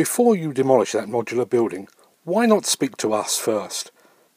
Before you demolish that modular building, why not speak to us first?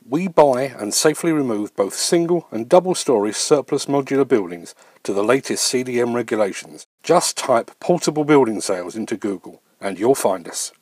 We buy and safely remove both single and double storey surplus modular buildings to the latest CDM regulations. Just type portable building sales into Google and you'll find us.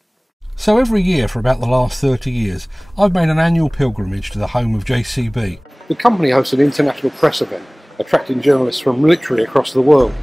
So every year for about the last 30 years, I've made an annual pilgrimage to the home of JCB. The company hosts an international press event, attracting journalists from literally across the world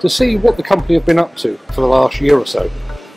to see what the company have been up to for the last year or so,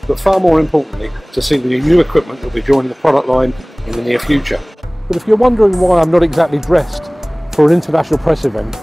but far more importantly, to see the new equipment that will be joining the product line in the near future. But if you're wondering why I'm not exactly dressed for an international press event,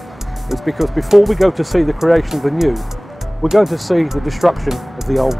it's because before we go to see the creation of the new, we're going to see the destruction of the old.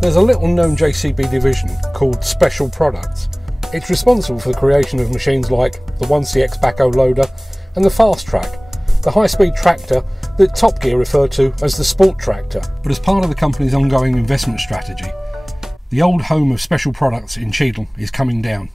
There's a little known JCB division called Special Products. It's responsible for the creation of machines like the 1CX backhoe loader and the Fastrac, the high-speed tractor that Top Gear refer to as the Sport Tractor. But as part of the company's ongoing investment strategy, the old home of Special Products in Cheadle is coming down.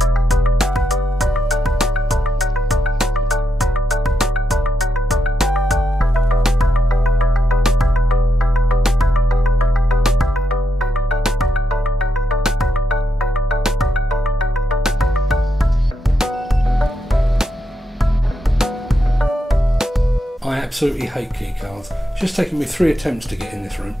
Absolutely hate key cards. It's just taken me three attempts to get in this room.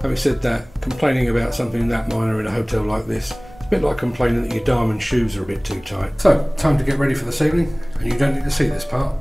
Having said that, complaining about something that minor in a hotel like this, it's a bit like complaining that your diamond shoes are a bit too tight. So, time to get ready for this evening, and you don't need to see this part.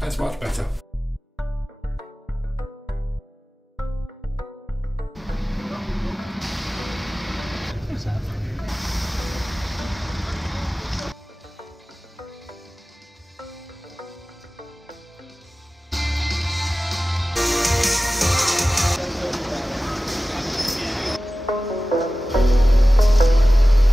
That's much better. great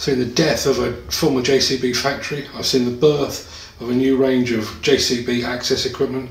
Seen the death of a former JCB factory, I've seen the birth of a new range of JCB access equipment,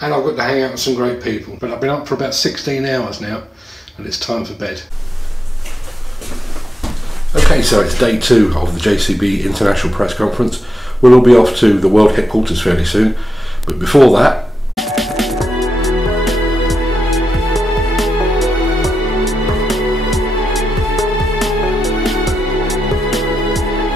and I've got to hang out with some great people. But I've been up for about 16 hours now, and it's time for bed. Okay, so it's day two of the JCB International Press Conference. We'll all be off to the world headquarters fairly soon, but before that,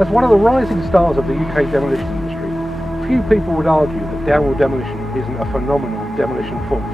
As one of the rising stars of the UK demolition industry, few people would argue that Downwell demolition isn't a phenomenal demolition force.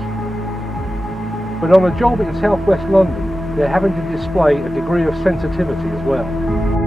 But on a job in southwest London, they're having to display a degree of sensitivity as well.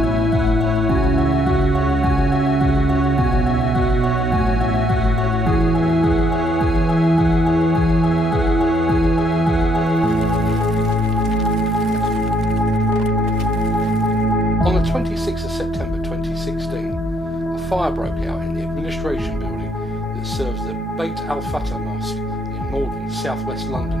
Fire broke out in the administration building that serves the Beit al-Futuh Mosque in Morden, southwest London.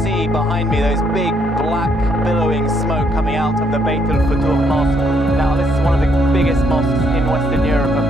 see behind me those big black billowing smoke coming out of the Beit al-Futuh mosque. Now this is one of the biggest mosques in Western Europe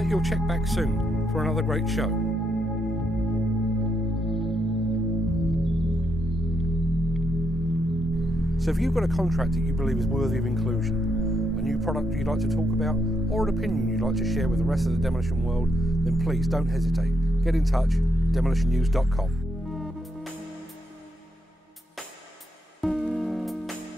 that you'll check back soon for another great show. So if you've got a contract that you believe is worthy of inclusion, a new product you'd like to talk about, or an opinion you'd like to share with the rest of the demolition world, then please don't hesitate. Get in touch, demolitionnews.com.